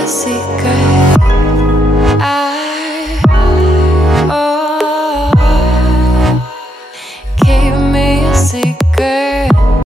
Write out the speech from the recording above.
a secret.